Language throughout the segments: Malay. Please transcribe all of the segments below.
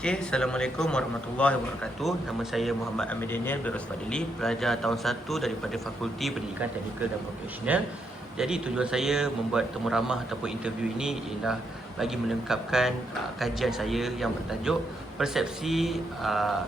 Okey, Assalamualaikum warahmatullahi wabarakatuh. Nama saya Muhammad Amir Daniel Berus Fadili, pelajar tahun 1 daripada Fakulti Pendidikan Teknikal dan Profesional. Jadi tujuan saya membuat temu ramah ataupun interview ini ialah bagi melengkapkan uh, kajian saya yang bertajuk persepsi uh,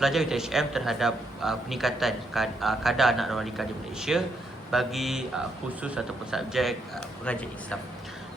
pelajar UTHM terhadap uh, peningkatan kad, uh, kadar anak wanita di Malaysia bagi uh, khusus ataupun subjek uh, pengajian Islam.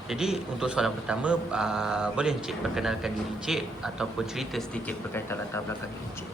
Jadi untuk soalan pertama, uh, boleh Encik perkenalkan diri Encik ataupun cerita sedikit berkaitan latar belakang diri Encik.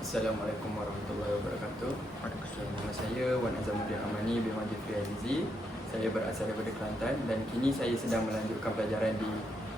Assalamualaikum warahmatullahi wabarakatuh. Waalaikumsalam. Nama saya Wan Azamuddin Amani bin Majid Fiazizi. Saya berasal daripada Kelantan dan kini saya sedang melanjutkan pelajaran di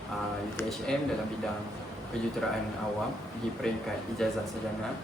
uh, UTHM dalam bidang kejuruteraan awam di peringkat ijazah sarjana.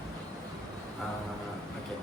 Uh, Okey,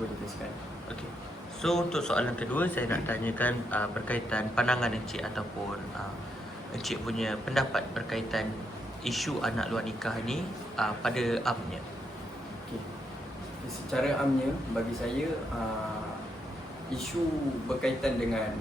boleh teruskan. Okey. So untuk soalan kedua saya nak tanyakan uh, berkaitan pandangan Encik ataupun uh, Encik punya pendapat berkaitan isu anak luar nikah ni uh, pada amnya. Okey. Secara amnya bagi saya uh, isu berkaitan dengan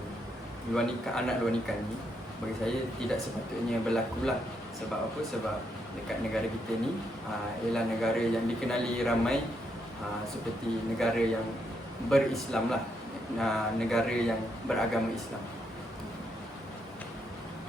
luar nikah anak luar nikah ni bagi saya tidak sepatutnya berlaku lah. Sebab apa? Sebab dekat negara kita ni uh, ialah negara yang dikenali ramai uh, seperti negara yang berislam lah. Uh, negara yang beragama Islam.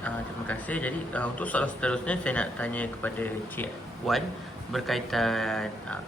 Uh, terima kasih. Jadi uh, untuk soalan seterusnya saya nak tanya kepada Encik Wan berkaitan uh,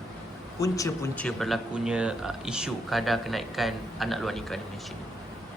punca-punca berlakunya uh, isu kadar kenaikan anak luar nikah di Malaysia.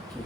Okay.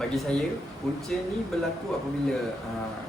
Bagi saya, punca ni berlaku apabila uh,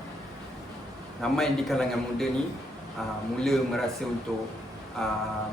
ramai di kalangan muda ni uh, mula merasa untuk uh,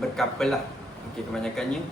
berkapal lah. Okay, kebanyakannya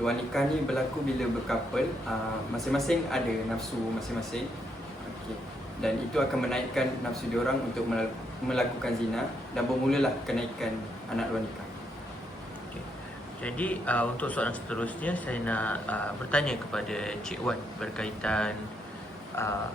luar nikah ni berlaku bila berkapal, uh, masing-masing ada nafsu masing-masing. Okay. Dan itu akan menaikkan nafsu diorang untuk mel- melakukan zina dan bermulalah kenaikan anak luar nikah. Jadi uh, untuk soalan seterusnya saya nak uh, bertanya kepada Cik Wan berkaitan uh,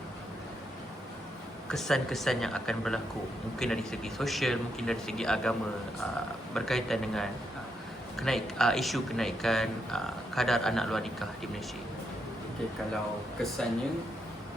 kesan-kesan yang akan berlaku mungkin dari segi sosial, mungkin dari segi agama uh, berkaitan dengan kenaik uh, isu kenaikan uh, kadar anak luar nikah di Malaysia. Okay, kalau kesannya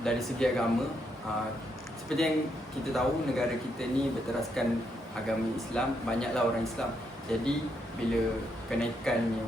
dari segi agama, uh, seperti yang kita tahu negara kita ni berteraskan agama Islam, banyaklah orang Islam. Jadi bila kenaikannya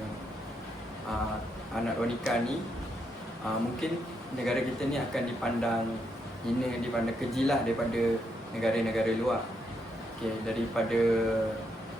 uh, anak wanita ni, uh, mungkin negara kita ni akan dipandang hina, dipandang keji lah daripada negara-negara luar. Okay, daripada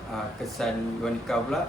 uh, kesan wanita pula,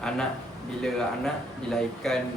anak bila anak dilahirkan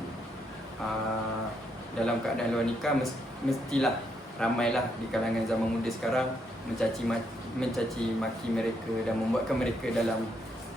uh, dalam keadaan luar nikah mes- mestilah ramailah di kalangan zaman muda sekarang mencaci ma- mencaci maki mereka dan membuatkan mereka dalam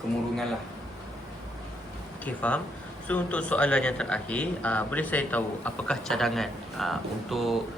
kemurungan lah. Okey, faham. So untuk soalan yang terakhir, uh, boleh saya tahu apakah cadangan uh, untuk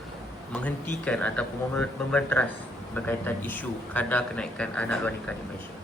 menghentikan ataupun mem- membenteras berkaitan isu kadar kenaikan anak luar nikah di Malaysia?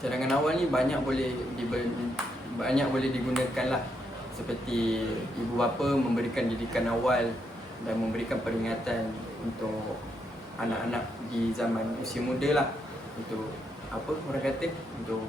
Cadangan awal ni banyak boleh diben- banyak boleh digunakan lah seperti ibu bapa memberikan didikan awal dan memberikan peringatan untuk anak-anak di zaman usia muda lah untuk apa orang kata untuk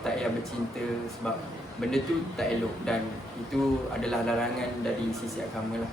tak payah bercinta sebab benda tu tak elok dan itu adalah larangan dari sisi agama lah.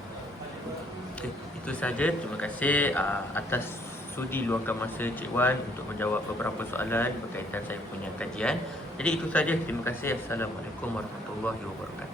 Okey, itu saja. Terima kasih uh, atas sudi luangkan masa Cik Wan untuk menjawab beberapa soalan berkaitan saya punya kajian. Jadi itu saja. Terima kasih. Assalamualaikum warahmatullahi wabarakatuh.